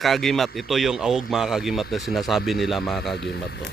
kagimat, ito yung awog mga kagimat na sinasabi nila mga kagimat to.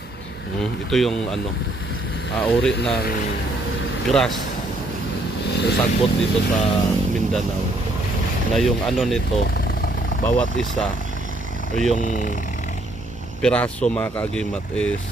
Mm, ito yung ano, ah, uri ng grass sagbot dito sa Mindanao. Na yung ano nito, bawat isa yung piraso mga kagimat is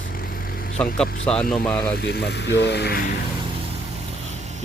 sangkap sa ano mga kagimat yung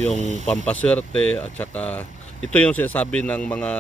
yung pampaswerte at saka ito yung sinasabi ng mga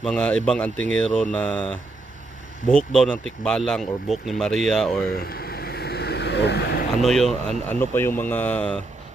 mga ibang antingero na buhok daw ng tikbalang or buhok ni Maria or or ano yung an- ano pa yung mga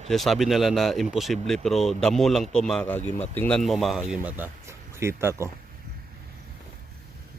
sinasabi nila na imposible pero damo lang to mga kagimat tingnan mo mga kagimat ha kita ko.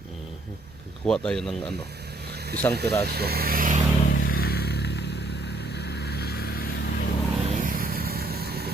Mhm. kuha tayo ng ano isang piraso.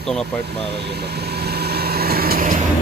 Ito nga part mga kagimat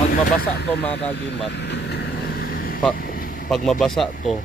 pag mabasa to mga kagimat pa, pag mabasa to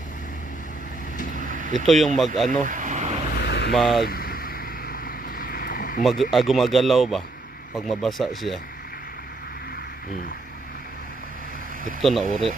ito yung mag ano mag mag ah, gumagalaw ba? Pag mabasa siya. Hmm. ito na uri.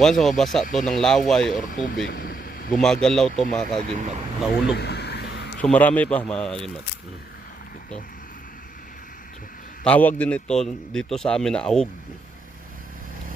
Once mabasa to ng laway or tubig gumagalaw to mga kagimat. Nahulog. So marami pa mga kagimat. Hmm. ito Tawag din ito dito sa amin na awog.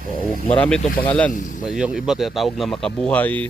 O, awog. Marami itong pangalan. Yung iba tinatawag na makabuhay.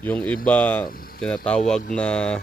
Yung iba tinatawag na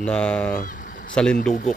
na salindugok.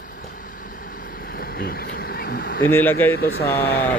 Mm. Inilagay ito sa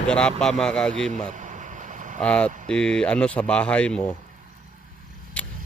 garapa mga kagimat. At i, ano sa bahay mo.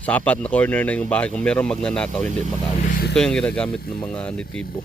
Sa apat na corner na yung bahay. Kung meron magnanakaw, hindi makaalis. Ito yung ginagamit ng mga nitibo.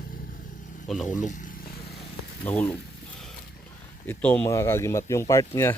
O nahulog nahulog. Ito mga kagimat, yung part niya,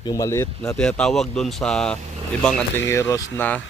yung maliit na tinatawag doon sa ibang antingeros na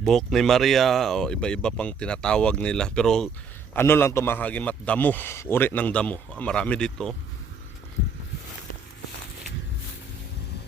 buhok ni Maria o iba-iba pang tinatawag nila. Pero ano lang to mga kagimat, damo, uri ng damo. Ah, marami dito.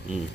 Hmm.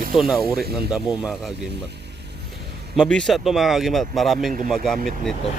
Ito na uri ng damo mga kagimat. Mabisa to mga kagimat, maraming gumagamit nito.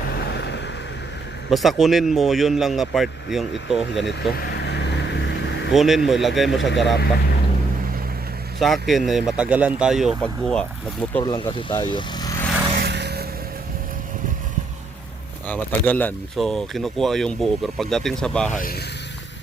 Basta kunin mo, yun lang nga part, yung ito, ganito. Kunin mo, ilagay mo sa garapa. Sa akin, eh, matagalan tayo pagkuha. Nagmotor lang kasi tayo. Ah, matagalan. So, kinukuha ko yung buo. Pero pagdating sa bahay,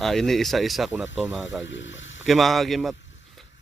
ah, iniisa-isa ko na to mga kagimat. Okay mga kagimat,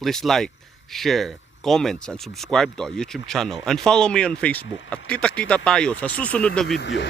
please like, share, comments, and subscribe to our YouTube channel. And follow me on Facebook. At kita-kita tayo sa susunod na video.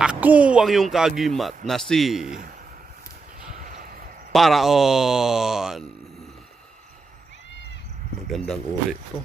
Ako ang iyong kagimat na si Paraon. Magandang uri to.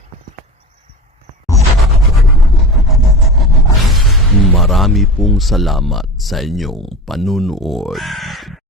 Marami pong salamat sa inyong panunood.